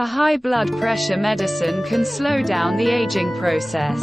A high blood pressure medicine can slow down the aging process.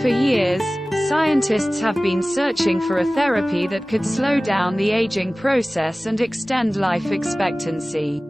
For years, scientists have been searching for a therapy that could slow down the aging process and extend life expectancy.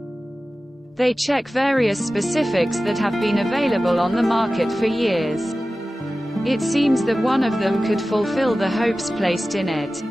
They check various specifics that have been available on the market for years. It seems that one of them could fulfill the hopes placed in it.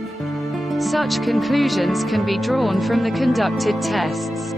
Such conclusions can be drawn from the conducted tests.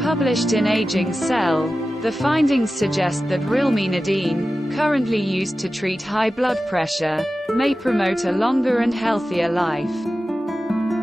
Published in Aging Cell, the findings suggest that rilmenidine, currently used to treat high blood pressure, may promote a longer and healthier life.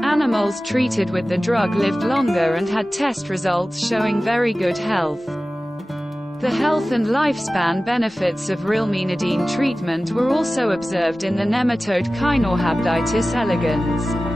Animals treated with the drug lived longer and had test results showing very good health. The health and lifespan benefits of rilmenidine treatment were also observed in the nematode Caenorhabditis elegans.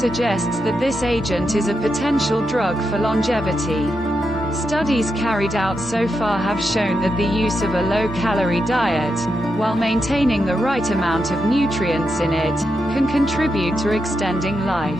Suggests that this agent is a potential drug for longevity. Studies carried out so far have shown that the use of a low-calorie diet, while maintaining the right amount of nutrients in it, can contribute to extending life.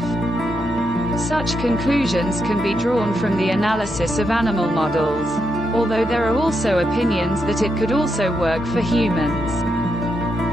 Such conclusions can be drawn from the analysis of animal models, although there are also opinions that it could also work for humans.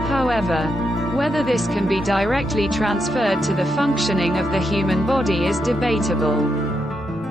However, whether this can be directly transferred to the functioning of the human body is debatable.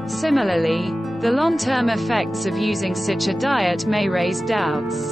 Similarly, the long-term effects of using such a diet may raise doubts.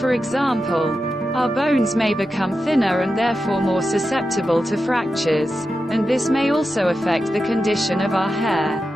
For example, our bones may become thinner and therefore more susceptible to fractures, and this may also affect the condition of our hair.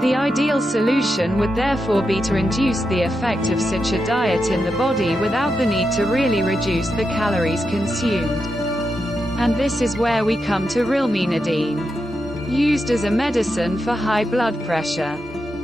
The ideal solution would therefore be to induce the effect of such a diet in the body without the need to really reduce the calories consumed. And this is where we come to rilmenidine. Used as a medicine for high blood pressure.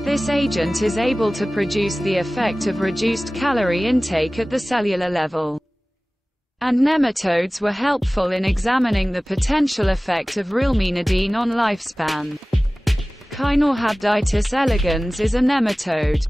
This agent is able to produce the effect of reduced calorie intake at the cellular level. And nematodes were helpful in examining the potential effect of rilmenidine on lifespan. Caenorhabditis elegans is a nematode.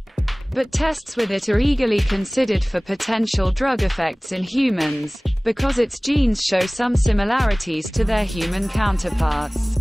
But tests with it are eagerly considered for potential drug effects in humans, because its genes show some similarities to their human counterparts.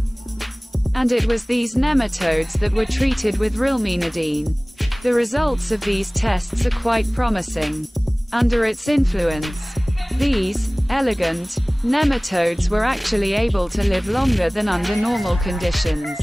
And it was these nematodes that were treated with rilmenidine. The results of these tests are quite promising. Under its influence, these, elegant, nematodes were actually able to live longer than under normal conditions.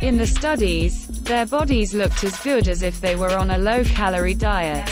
In the studies, their bodies looked as good as if they were on a low-calorie diet.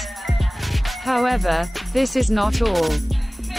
However, this is not all.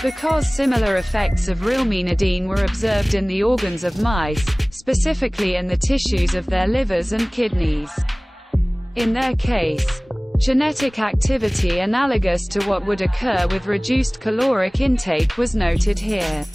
Because similar effects of rilmenidine were observed in the organs of mice, specifically in the tissues of their livers and kidneys. In their case, genetic activity analogous to what would occur with reduced caloric intake was noted here.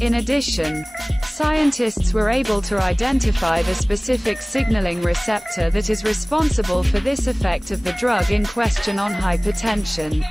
In addition, scientists were able to identify the specific signaling receptor that is responsible for this effect of the drug in question on hypertension.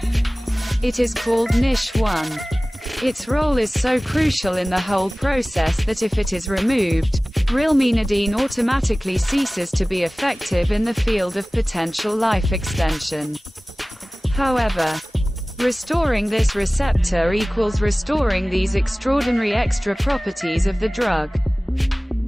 It is called NISH1. Its role is so crucial in the whole process that if it is removed, rilmenidine automatically ceases to be effective in the field of potential life extension. However, Restoring this receptor equals restoring these extraordinary extra properties of the drug.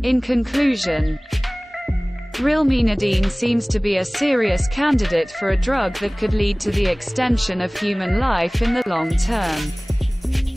In conclusion, Rilmenidine seems to be a serious candidate for a drug that could lead to the extension of human life in the long term.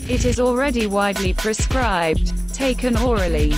It is already widely prescribed, taken orally,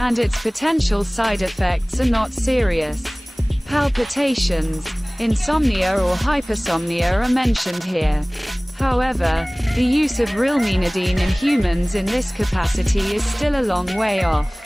and its potential side effects are not serious. Palpitations, Insomnia or hypersomnia are mentioned here. However, the use of rilmenidine in humans in this capacity is still a long way off.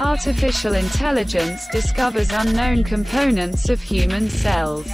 Artificial intelligence discovers unknown components of human cells.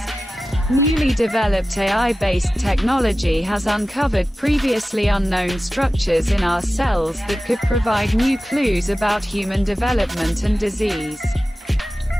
Newly developed AI-based technology has uncovered previously unknown structures in our cells that could provide new clues about human development and disease.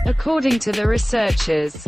According to the researchers,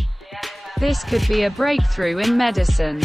this could be a breakthrough in medicine.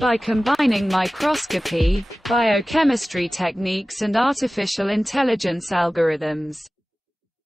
By combining microscopy, biochemistry techniques and artificial intelligence algorithms,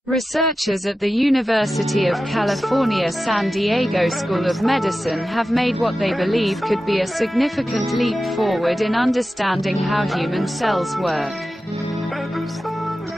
Researchers at the University of California San Diego School of Medicine have made what they believe could be a significant leap forward in understanding how human cells work.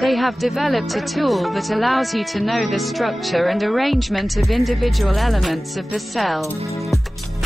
They have developed a tool that allows you to know the structure and arrangement of individual elements of the cell.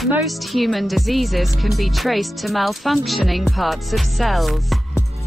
Most human diseases can be traced to malfunctioning parts of cells.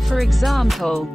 For example,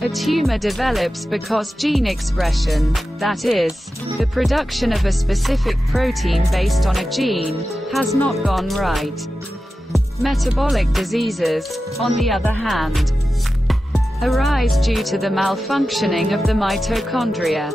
a tumor develops because gene expression, that is, the production of a specific protein based on a gene, has not gone right. Metabolic diseases, on the other hand, arise due to the malfunctioning of the mitochondria.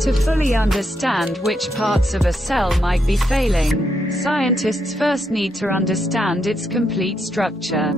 To fully understand which parts of a cell might be failing, scientists first need to understand its complete structure.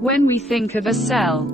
When we think of a cell,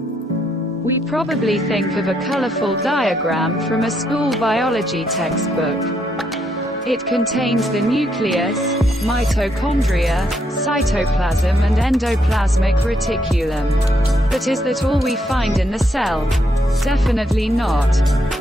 we probably think of a colorful diagram from a school biology textbook. It contains the nucleus, mitochondria, cytoplasm and endoplasmic reticulum. But is that all we find in the cell? Definitely not,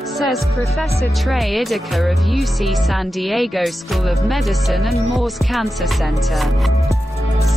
says Professor Trey Ideker of UC San Diego School of Medicine and Moores Cancer Center.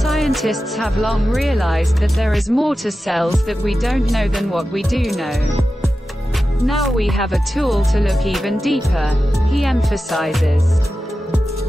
Scientists have long realized that there is more to cells that we don't know than what we do know. Now we have a tool to look even deeper, he emphasizes.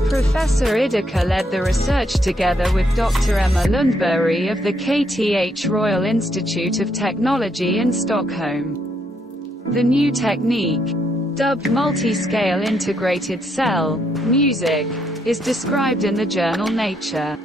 Professor Ideker led the research together with Dr. Emma Lundberg of the KTH Royal Institute of Technology in Stockholm. The new technique, dubbed multi-scale integrated cell, music, is described in the journal Nature.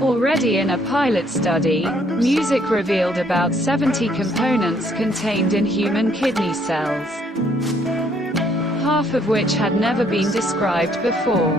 Already in a pilot study, music revealed about 70 components contained in human kidney cells, half of which had never been described before.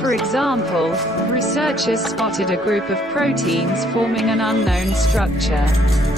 For example, researchers spotted a group of proteins forming an unknown structure.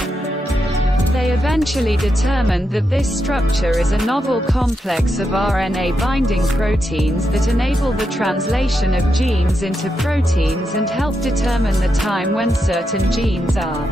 Eventually determined that this structure is a novel complex of RNA-binding proteins that enable the translation of genes into proteins and help determine the time when certain genes are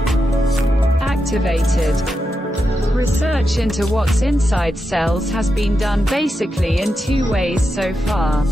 activated. Research into what's inside cells has been done basically in two ways so far.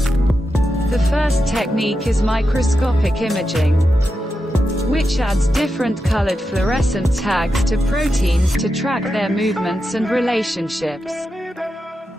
The first technique is microscopic imaging which adds different colored fluorescent tags to proteins to track their movements and relationships.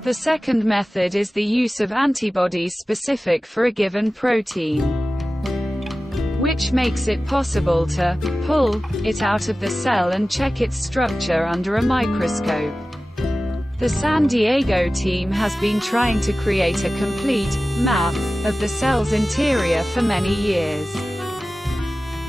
The second method is the use of antibodies specific for a given protein, which makes it possible to pull it out of the cell and check its structure under a microscope. The San Diego team has been trying to create a complete map of the cell's interior for many years.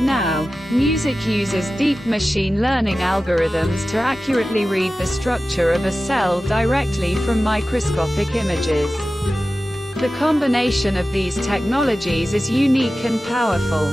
Now, music uses deep machine learning algorithms to accurately read the structure of a cell directly from microscopic images. The combination of these technologies is unique and powerful.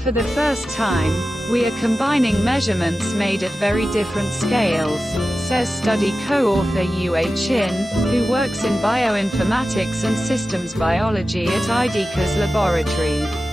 For the first time, we are combining measurements made at very different scales, says study co-author Yue Qin, who works in bioinformatics and systems biology at Ideker's laboratory.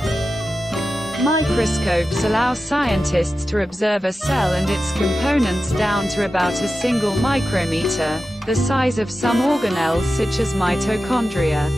Microscopes allow scientists to observe a cell and its components down to about a single micrometer, the size of some organelles such as mitochondria.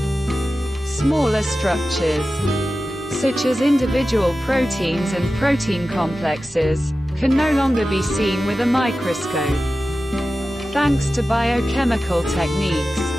Smaller structures, such as individual proteins and protein complexes, can no longer be seen with a microscope. Thanks to biochemical techniques,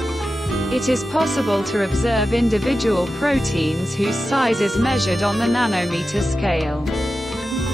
it is possible to observe individual proteins whose size is measured on the nanometer scale.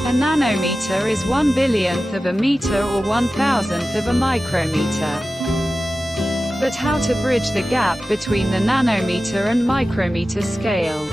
A nanometer is one billionth of a meter or one thousandth of a micrometer. But how to bridge the gap between the nanometer and micrometer scale?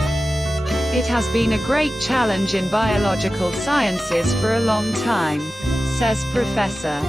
It has been a great challenge in biological sciences for a long time, says Professor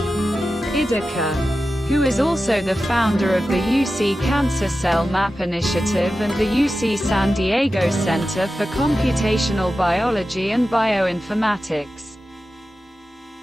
Ideker who is also the founder of the UC Cancer Cell Map Initiative and the UC San Diego Center for Computational Biology and Bioinformatics.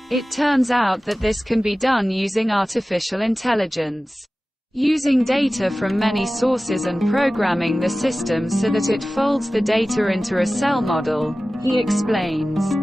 It turns out that this can be done using artificial intelligence. Using data from many sources and programming the system so that it folds the data into a cell model, he explains.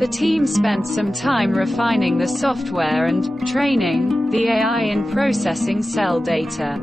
The team spent some time refining the software and training the AI in processing cell data.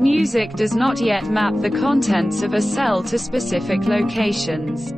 Music does not yet map the contents of a cell to specific locations.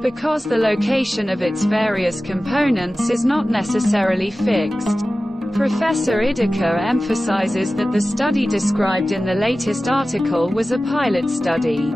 Because the location of its various components is not necessarily fixed. Professor Ideker emphasizes that the study described in the latest article was a pilot study.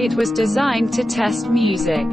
It was designed to test music.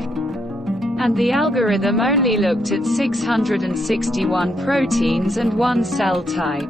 And the algorithm only looked at 661 proteins and one cell type.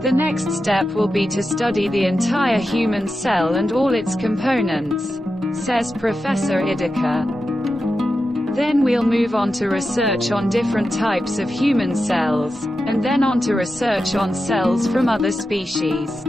The next step will be to study the entire human cell and all its components, says Professor Ideker. Then we'll move on to research on different types of human cells, and then on to research on cells from other species.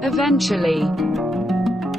Eventually,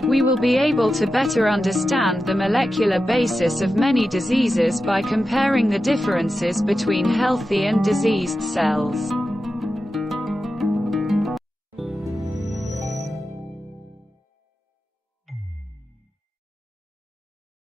we will be able to better understand the molecular basis of many diseases by comparing the differences between healthy and diseased cells.